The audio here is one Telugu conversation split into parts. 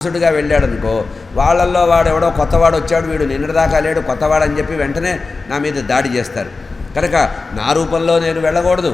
దాసుడుగా వెళ్ళాడు అనుకో వాళ్ళల్లో వాడు ఎవడో కొత్తవాడు వచ్చాడు వీడు నిన్నటిదాకా లేడు కొత్తవాడు అని చెప్పి వెంటనే నా మీద దాడి చేస్తారు. కనుక నా రూపంలో నేను వెళ్ళకూడదు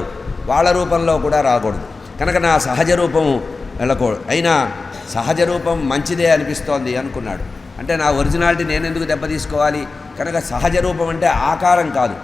వాళ్ళ రూపంలో కూడా రాకూడదు. కనుక నా సహజ రూపము వెళ్ళకూడదు. అయినా సహజ రూపం మంచిదే అనిపిస్తోంది అనుకున్నాడు. అంటే నా ఒరిజినాలిటీ నేను ఎందుకు దెబ్బ తీసుకోవాలి కనుక సహజ రూపం అంటే ఆకారం కాదు.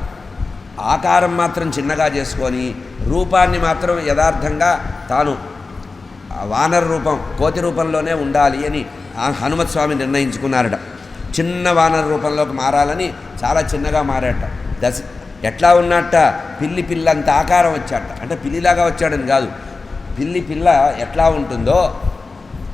ఆకారం మాత్రం చిన్నగా చేసుకొని రూపాన్ని మాత్రం యథార్థంగా తాను వానర రూపం కోతి రూపంలోనే ఉండాలి అని ఆ హనుమత్ స్వామి నిర్ణయించుకున్నారట. చిన్న వానర రూపంలోకి మారాలని చాలా చిన్నగా మారాట దశ ఎట్లా ఉన్నట్ట? పిల్లి పిల్ల అంత ఆకారం వచ్చాట అంటే పిల్లిలాగా వచ్చాడని కాదు. పిల్లి పిల్ల ఎట్లా ఉంటుందో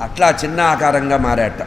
అట్లా చిన్న ఆకారంగా మారాట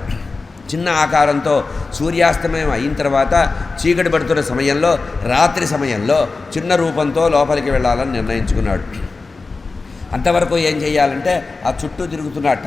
చిన్న ఆకారంతో సూర్యాస్తమయం అయిన తర్వాత చీకటి పడుతున్న సమయంలో రాత్రి సమయంలో చిన్న రూపంతో లోపలికి వెళ్ళాలని నిర్ణయించుకున్నాడు. అంతవరకు ఏం చేయాలంటే ఆ చుట్టూ తిరుగుతున్నట్ట.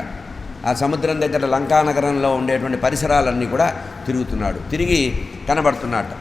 ఆ సముద్రం దగ్గర లంకానగరంలో ఉండేటువంటి పరిసరాలన్నీ కూడా తిరుగుతున్నాడు. తిరిగి కనబడుతున్నట్ట.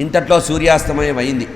ఇంతట్లో సూర్యాస్తమయం అయింది.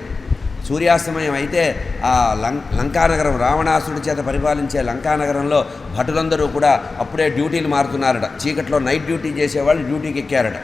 సూర్యాస్తమయం అయితే ఆ లం లంకానగరం రావణాసుడి చేత పరిపాలించే లంకానగరంలో భటులందరూ కూడా అప్పుడే డ్యూటీలు మారుతున్నారట. చీకట్లో నైట్ డ్యూటీ చేసేవాళ్ళు డ్యూటీకి ఎక్కారట.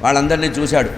వాళ్ళందరినీ చూశాడు.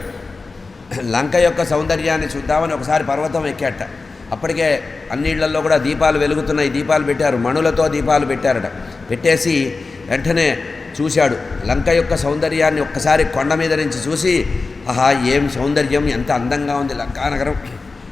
లంక యొక్క సౌందర్యాన్ని చూద్దామని ఒకసారి పర్వతం ఎక్కాట అప్పటికే అన్నిళ్ళలో కూడా దీపాలు వెలుగుతున్నాయి. దీపాలు పెట్టారు. మణులతో దీపాలు పెట్టారట. పెట్టేసి వెంటనే చూశాడు. లంక యొక్క సౌందర్యాన్ని ఒక్కసారి కొండ మీద నుంచి చూసి ఆహా ఏం సౌందర్యం? ఎంత అందంగా ఉంది లంకానగరం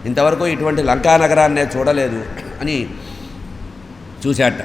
ఇంతవరకు ఇటువంటి లంకానగరాన్నే చూడలేదు అని చూశాట.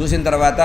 చూసిన తర్వాత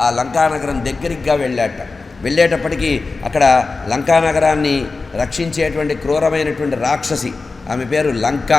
ఆ లంకానగరం దగ్గరిగా వెళ్ళాట. వెళ్ళేటప్పటికీ అక్కడ లంకానగరాన్ని రక్షించేటువంటి క్రూరమైనటువంటి రాక్షసి ఆమె పేరు లంక.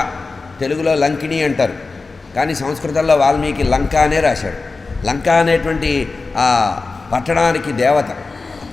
తెలుగులో లంకిణి అంటారు. కానీ సంస్కృతంలో వాల్మీకి లంక అనే రాశాడు లంక అనేటువంటి ఆ పట్టణానికి దేవత.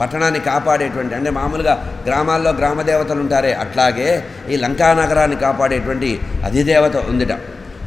పట్టణాన్ని కాపాడేటువంటి అంటే మామూలుగా గ్రామాల్లో గ్రామ దేవతలు ఉంటారే. అట్లాగే ఈ లంకా నగరాన్ని కాపాడేటువంటి అధిదేవత ఉందిట.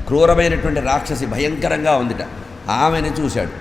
క్రూరమైనటువంటి రాక్షసి భయంకరంగా ఉందిట. ఆమెను చూశాడు.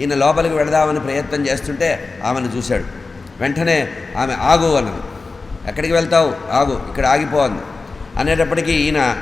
ఈయన లోపలికి వెళదామని ప్రయత్నం చేస్తుంటే ఆమెను చూశాడు. వెంటనే ఆమె ఆగు అన్నది. ఎక్కడికి వెళ్తావు? ఆగు ఇక్కడ ఆగిపో అనేటప్పటికీ ఈయన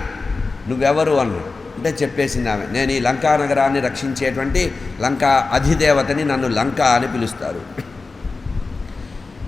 నువ్వెవరు అన్నాడు అంటే చెప్పేసింది ఆమె. నేను ఈ లంకా నగరాన్ని రక్షించేటువంటి లంకా అధిదేవతని నన్ను లంక అని పిలుస్తారు.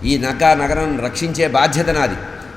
ఈ లంకా నగరం రక్షించే బాధ్యత నాది.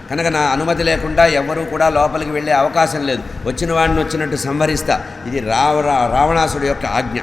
కనుక నా అనుమతి లేకుండా ఎవ్వరూ కూడా లోపలికి వెళ్ళే అవకాశం లేదు. వచ్చిన వాడిని వచ్చినట్టు సంహరిస్తా. ఇది రావ రావణాసుడి యొక్క ఆజ్ఞ.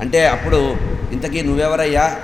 అంటే అప్పుడు ఇంతకీ నువ్వెవరయ్యా?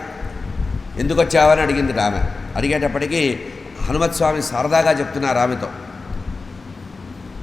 ఎందుకు వచ్చావని అడిగింది ఆమె. అడిగేటప్పటికీ హనుమత్ స్వామి సరదాగా చెప్తున్నారు ఆమెతో.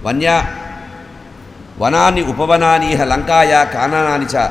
వన్య వనాన్ని ఉపవనానీహ లంకాయ కాననాని చ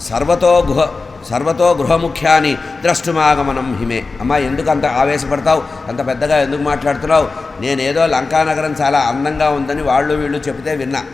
సర్వతో గృహ సర్వతో గృహముఖ్యాన్ని ద్రష్టుమాగమనం హిమే. అమ్మా ఎందుకు అంత ఆవేశపడతావు? అంత పెద్దగా ఎందుకు మాట్లాడుతున్నావు? నేనేదో లంకానగరం చాలా అందంగా ఉందని వాళ్ళు వీళ్ళు చెబితే విన్నా.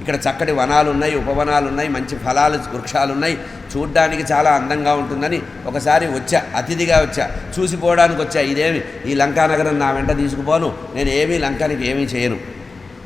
ఇక్కడ చక్కటి వనాలు ఉన్నాయి ఉపవనాలు ఉన్నాయి మంచి ఫలాలు వృక్షాలు ఉన్నాయి చూడ్డానికి చాలా అందంగా ఉంటుందని ఒకసారి వచ్చా అతిథిగా వచ్చా. చూసిపోవడానికి వచ్చా ఇదేమి? ఈ లంకానగరం నా వెంట తీసుకుపోను. నేను ఏమీ లంకానికి ఏమీ చేయను.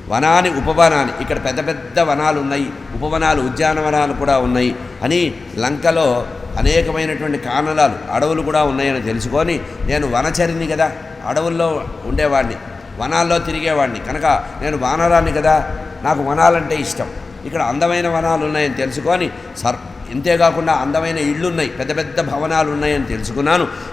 వనాన్ని ఉపవనాన్ని ఇక్కడ పెద్ద పెద్ద వనాలు ఉన్నాయి ఉపవనాలు ఉద్యానవనాలు కూడా ఉన్నాయి. అని లంకలో అనేకమైనటువంటి కానలాలు అడవులు కూడా ఉన్నాయని తెలుసుకొని నేను వనచరిని కదా అడవుల్లో ఉండేవాడిని వనాల్లో తిరిగేవాడిని కనుక నేను వానరాన్ని కదా నాకు వనాలంటే ఇష్టం. ఇక్కడ అందమైన వనాలు ఉన్నాయని తెలుసుకొని సర్ ఇంతేకాకుండా అందమైన ఇళ్ళు ఉన్నాయి పెద్ద పెద్ద భవనాలు ఉన్నాయని తెలుసుకున్నాను.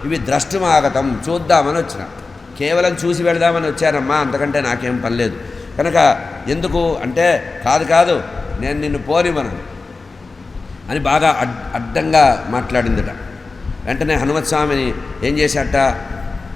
ఇవి ద్రష్టుమాగతం. చూద్దామని వచ్చిన. కేవలం చూసి వెళదామని వచ్చానమ్మా. అంతకంటే నాకేం పని లేదు. కనుక ఎందుకు అంటే కాదు కాదు నేను నిన్ను పోనివ్వను అని బాగా అడ్ అడ్డంగా మాట్లాడిందట. వెంటనే హనుమత్స్వామిని ఏం చేశాట?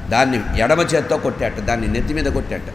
దాన్ని ఎడమ చేత్తో కొట్టాట దాన్ని నెత్తి మీద కొట్టాట.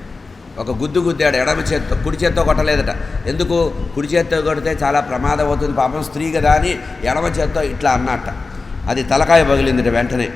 ఒక గుద్దు గుద్దాడు ఎడమ చేత్తో కుడి చేత్తో కొట్టలేదట. ఎందుకు? కుడి చేత్తో కొడితే చాలా ప్రమాదం అవుతుంది పాపం స్త్రీ కదా అని ఎడమ చేత్తో ఇట్లా అన్నట్ట అది తలకాయ పగిలిందిట వెంటనే.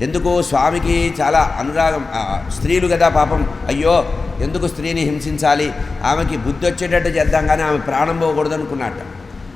ఎందుకు? స్వామికి చాలా అనురాగం స్త్రీలు కదా పాపం. అయ్యో ఎందుకు స్త్రీని హింసించాలి? ఆమెకి బుద్ధి వచ్చేటట్టు చేద్దాం కానీ ఆమె ప్రాణం పోకూడదు అనుకున్నట్ట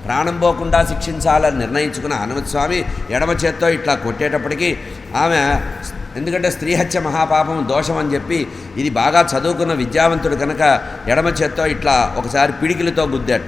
ప్రాణం పోకుండా శిక్షించాలని నిర్ణయించుకున్న హనుమతి స్వామి ఎడమ చేత్తో ఇట్లా కొట్టేటప్పటికీ ఆమె ఎందుకంటే స్త్రీ హత్య మహాపాపం దోషం అని చెప్పి ఇది బాగా చదువుకున్న విద్యావంతుడు కనుక ఎడమ చేత్తో ఇట్లా ఒకసారి పిడికిలతో గుద్దేట.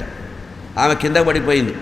ఆమె కింద పడిపోయింది.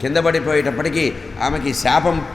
కింద పడిపోయేటప్పటికీ ఆమెకి శాపం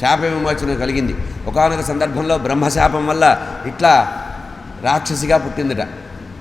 శాప విమోచన కలిగింది. ఒకనొక సందర్భంలో బ్రహ్మశాపం వల్ల ఇట్లా రాక్షసిగా పుట్టిందిట.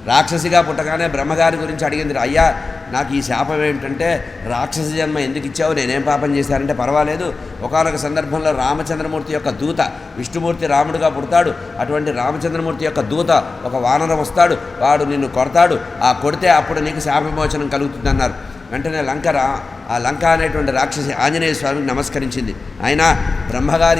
రాక్షసిగా పుట్టగానే బ్రహ్మగారి గురించి అడిగింది అయ్యా నాకు ఈ శాపం ఏమిటంటే రాక్షస జన్మ ఎందుకు ఇచ్చావు? నేనేం పాపం చేశానంటే పర్వాలేదు. ఒకనొక సందర్భంలో రామచంద్రమూర్తి యొక్క దూత విష్ణుమూర్తి రాముడుగా పుడతాడు. అటువంటి రామచంద్రమూర్తి యొక్క దూత ఒక వానరం వస్తాడు. వాడు నిన్ను కొడతాడు. ఆ కొడితే అప్పుడు నీకు శాపమోచనం కలుగుతుందన్నారు. వెంటనే లంక రా ఆ లంక అనేటువంటి రాక్షసి ఆంజనేయ స్వామికి నమస్కరించింది. ఆయన బ్రహ్మగారు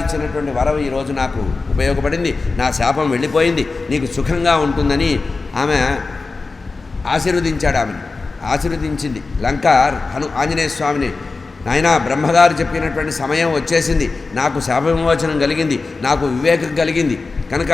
ఇచ్చినటువంటి వరం ఈరోజు నాకు ఉపయోగపడింది. నా శాపం వెళ్ళిపోయింది. నీకు సుఖంగా ఉంటుందని ఆమె ఆశీర్వదించాడు ఆమెను ఆశీర్వదించింది. లంక హను ఆంజనేయ స్వామిని. నాయన బ్రహ్మగారు చెప్పినటువంటి సమయం వచ్చేసింది. నాకు శాప విమోచనం కలిగింది. నాకు వివేకం కలిగింది. కనుక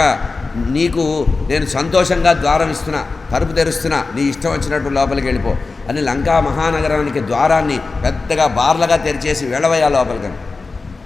నీకు నేను సంతోషంగా ద్వారం ఇస్తున్నా తలుపు తెరుస్తున్నా. నీ ఇష్టం వచ్చినట్టు లోపలికి వెళ్ళిపో అని లంకా మహానగరానికి ద్వారాన్ని పెద్దగా బార్లగా తెరిచేసి వెళ్ళవయ్యా లోపలికి.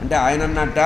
అంటే ఆయన అన్నట్ట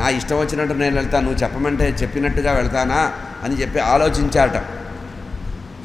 నా ఇష్టం వచ్చినట్టు నేను వెళ్తాను. నువ్వు చెప్పమంటే చెప్పినట్టుగా వెళ్తానా అని చెప్పి ఆలోచించాట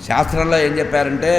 శాస్త్రంలో ఏం చెప్పారంటే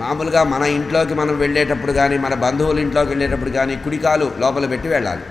మామూలుగా మన ఇంట్లోకి మనం వెళ్ళేటప్పుడు కానీ మన బంధువుల ఇంట్లోకి వెళ్ళేటప్పుడు కానీ కుడికాలు లోపల పెట్టి వెళ్ళాలి.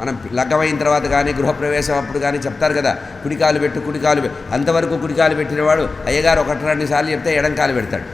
మనం లగ్గమైన తర్వాత కానీ గృహప్రవేశం అప్పుడు కానీ చెప్తారు కదా కుడికాలు పెట్టు కుడికాలు అంతవరకు కుడికాలు పెట్టినవాడు అయ్యగారు ఒకటి రెండు సార్లు చెప్తే ఎడంకాలు పెడతాడు.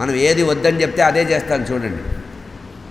మనం ఏది వద్దని చెప్తే అదే చేస్తాను చూడండి.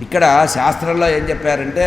ఇక్కడ శాస్త్రంలో ఏం చెప్పారంటే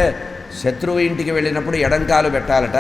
శత్రువు ఇంటికి వెళ్ళినప్పుడు ఎడంకాలు పెట్టాలట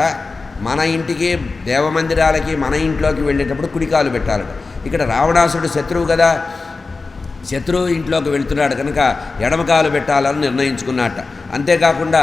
మన ఇంటికి దేవమందిరాలకి మన ఇంట్లోకి వెళ్ళేటప్పుడు కుడికాలు పెట్టాలట. ఇక్కడ రావణాసుడు శత్రువు కదా. శత్రువు ఇంట్లోకి వెళ్తున్నాడు కనుక ఎడమకాలు పెట్టాలని నిర్ణయించుకున్నట్ట అంతేకాకుండా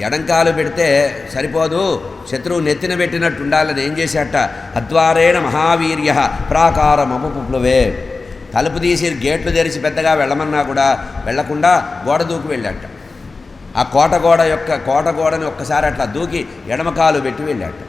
ఎడంకాలు పెడితే సరిపోదు శత్రువు నెత్తిన పెట్టినట్టు ఉండాలని ఏం చేశాట? అద్వారేణ మహావీర్య ప్రాకారమపుప్లువే తలుపు తీసి గేట్లు తెరిచి పెద్దగా వెళ్ళమన్నా కూడా వెళ్ళకుండా గోడ దూకి వెళ్ళాట. ఆ కోట గోడ యొక్క కోట గోడని ఒక్కసారి అట్లా దూకి ఎడమకాలు పెట్టి వెళ్ళాట.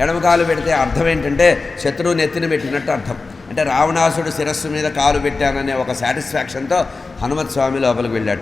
ఎడమకాలు పెడితే అర్థం ఏంటంటే శత్రువు నెత్తిన పెట్టినట్టు అర్థం. అంటే రావణాసుడు శిరస్సు మీద కాలు పెట్టాననే ఒక సాటిస్ఫాక్షన్తో హనుమత్ స్వామి లోపలికి వెళ్ళాట.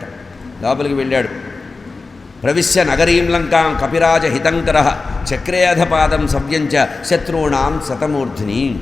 లోపలికి వెళ్ళాడు. ప్రవిశ్య నగరీం లంకాం కపిరాజ హితంకర చక్రేధపాదం సవ్యంచ శత్రువుణాం శతమూర్ధిని.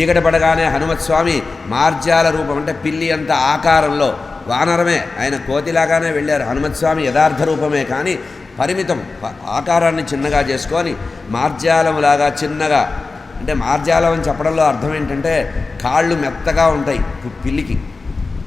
చీకటి పడగానే హనుమత్ స్వామి మార్జాల రూపం అంటే పిల్లి అంత ఆకారంలో వానరమే ఆయన కోతిలాగానే వెళ్ళారు. హనుమత్ స్వామి యథార్థ రూపమే కానీ పరిమితం. ఆకారాన్ని చిన్నగా చేసుకొని మార్జాలంలాగా చిన్నగా. అంటే మార్జాలం అని చెప్పడంలో అర్థం ఏంటంటే కాళ్ళు మెత్తగా ఉంటాయి పిల్లికి.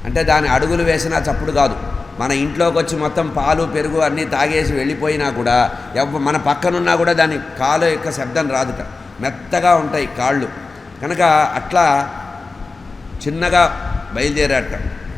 అంటే దాని అడుగులు వేసినా చప్పుడు కాదు. మన ఇంట్లోకి వచ్చి మొత్తం పాలు పెరుగు అన్నీ తాగేసి వెళ్ళిపోయినా కూడా ఎవ మన పక్కనున్నా కూడా దాని కాలు యొక్క శబ్దం రాదుట. మెత్తగా ఉంటాయి కాళ్ళు. కనుక అట్లా చిన్నగా బయలుదేరాట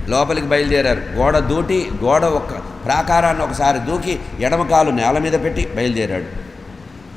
లోపలికి బయలుదేరారు. గోడ దూటి గోడ ఒక్క ప్రాకారాన్ని ఒకసారి దూకి ఎడమకాలు నేల మీద పెట్టి బయలుదేరాడు.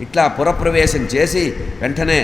ఇట్లా పురప్రవేశం చేసి వెంటనే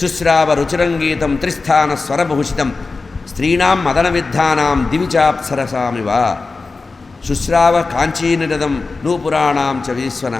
శుశ్రావ రుచిరంగీతం త్రిస్థాన స్వరభూషితం స్త్రీణాం మదన విద్ధానాం దివిచాప్సరసామివ శుశ్రావ కాంచీనిరదం నూపురాణాం చ వీశ్వన.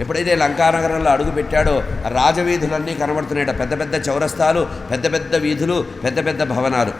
ఎప్పుడైతే లంకానగరంలో అడుగుపెట్టాడో రాజవీధులన్నీ కనబడుతున్నాయట. పెద్ద పెద్ద చౌరస్తాలు పెద్ద పెద్ద వీధులు పెద్ద పెద్ద భవనాలు.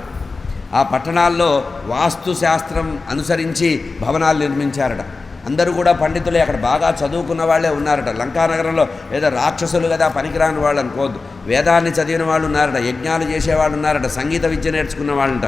ఆ పట్టణాల్లో వాస్తు శాస్త్రం అనుసరించి భవనాలు నిర్మించారట. అందరూ కూడా పండితులే అక్కడ బాగా చదువుకున్న వాళ్ళే ఉన్నారట. లంకానగరంలో ఏదో రాక్షసులు కదా పనికిరాని వాళ్ళు అనుకోవద్దు. వేదాన్ని చదివిన వాళ్ళు ఉన్నారట యజ్ఞాలు చేసేవాళ్ళు ఉన్నారట సంగీత విద్య నేర్చుకున్న వాళ్ళంట.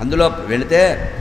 అందులో వెళితే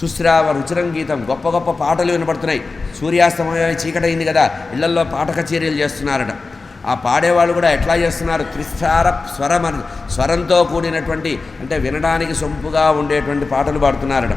సుశ్రావ రుచిరం గీతం గొప్ప గొప్ప పాటలు వినపడుతున్నాయి. సూర్యాస్తమయం చీకటైంది కదా ఇళ్ళల్లో పాట కచేరీలు చేస్తున్నారట. ఆ పాడేవాళ్ళు కూడా ఎట్లా చేస్తున్నారు? త్రిస్థార స్వరం అని- స్వరంతో కూడినటువంటి అంటే వినడానికి సొంపుగా ఉండేటువంటి పాటలు పాడుతున్నారట.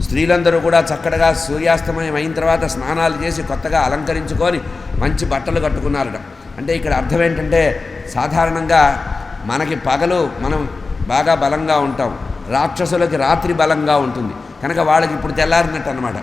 స్త్రీలందరూ కూడా చక్కగా సూర్యాస్తమయం అయిన తర్వాత స్నానాలు చేసి కొత్తగా అలంకరించుకొని మంచి బట్టలు కట్టుకున్నారట. అంటే ఇక్కడ అర్థం ఏంటంటే సాధారణంగా మనకి పగలు మనం బాగా బలంగా ఉంటాం. రాక్షసులకి రాత్రి బలంగా ఉంటుంది. కనుక వాళ్ళకి ఇప్పుడు తెల్లారినట్టు అనమాట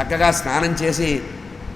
చక్కగా స్నానం చేసి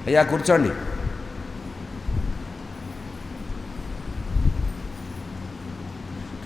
అయ్యా కూర్చోండి.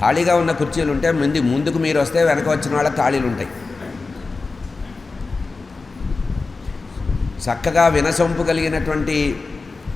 ఖాళీగా ఉన్న కుర్చీలు ఉంటే ముందు ముందుకు మీరు వస్తే వెనక వచ్చిన వాళ్ళకి ఖాళీలు ఉంటాయి. చక్కగా వినసొంపు కలిగినటువంటి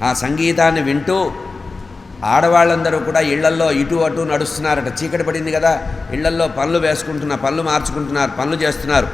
ఆ సంగీతాన్ని వింటూ ఆడవాళ్ళందరూ కూడా ఇళ్ళల్లో ఇటు అటు నడుస్తున్నారట. చీకటి పడింది కదా ఇళ్ళల్లో పనులు వేసుకుంటున్నారు పనులు మార్చుకుంటున్నారు పనులు చేస్తున్నారు.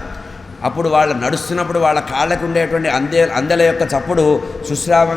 అప్పుడు వాళ్ళు నడుస్తున్నప్పుడు వాళ్ళ కాళ్ళకు ఉండేటువంటి అందే అందెల యొక్క చప్పుడు సుశ్రావం